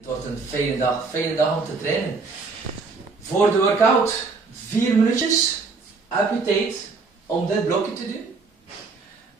Het wordt een fijne dag, fijne dag om te trainen. Voor de workout, vier minuutjes heb je tijd om dit blokje te doen.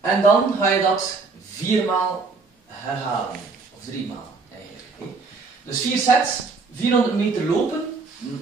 En dan ga je dat viermaal herhalen. Of driemaal eigenlijk. Dus vier sets, 400 meter lopen.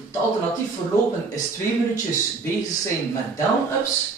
Het alternatief voor lopen is twee minuutjes bezig zijn met down-ups.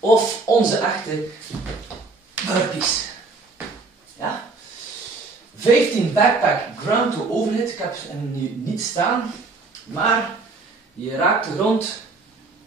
Of onze echte burpees. Ja? 15 backpack ground to overhead. Ik heb hem nu niet staan. Maar je raakt de grond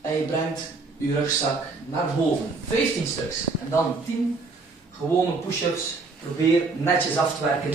en je brengt je rugzak naar boven. 15 stuks. En dan 10 gewone push-ups. Probeer netjes af te werken.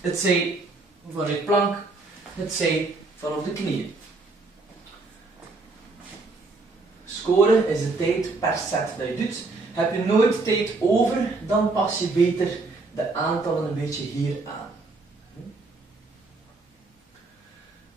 Het zij vanuit plank, het zij vanaf de knieën. Scoren is de tijd per set dat je doet. Heb je nooit tijd over, dan pas je beter de aantallen een beetje hier aan.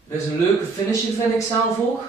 Er is een leuke finisher, vind ik zelf ook.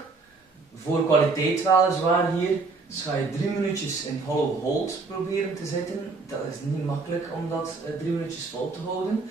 Voor kwaliteit weliswaar hier. Dus ga je drie minuutjes in hollow hold proberen te zitten. Dat is niet makkelijk om dat uh, drie minuutjes vol te houden.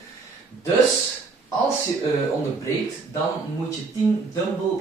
Dus als je uh, onderbreekt, dan moet je 10 dumbbell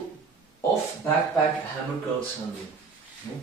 of backpack hammer curls gaan doen.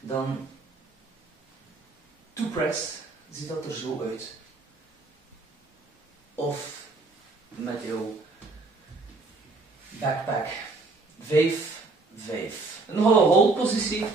Dan two press ziet dat er zo uit. Of met jouw backpack. 5, 5. Een hollow hold positie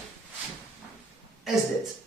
is dit.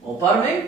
Oparming.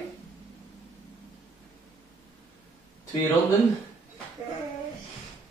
Twee ronden.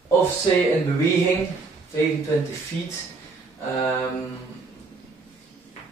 Of zij in beweging, 25 feet. Um,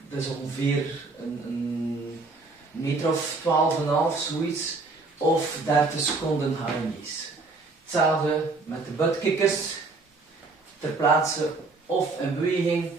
dat is ongeveer een, een meter of 12,5, zoiets. Of 30 seconden knees. Hetzelfde met de buttkickers. Ter plaatse of in beweging.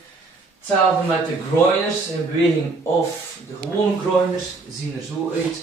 Hetzelfde met de groiners in beweging of de gewone groiners zien er zo uit.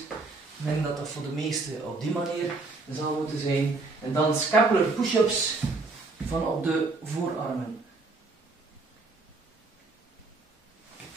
Ik denk dat dat voor de meesten op die manier zal moeten zijn. En dan scapular push-ups van op de voorarmen.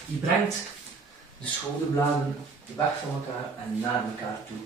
Je brengt de schouderbladen weg van elkaar en naar elkaar toe.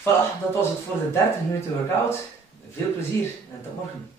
Voilà, dat was het voor de 30 minuten workout. Veel plezier en tot morgen.